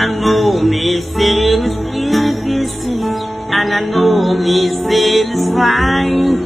I know me sin is really busy, and I know me sin is fine.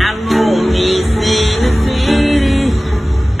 I know me sin is pretty,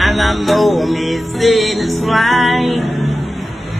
and I know me sin is right.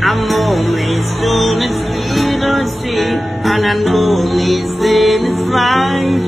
I know me sin is sweet, and I know me sin is right.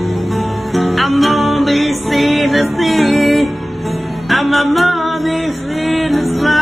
I know me sin is free, and I know me sin is right.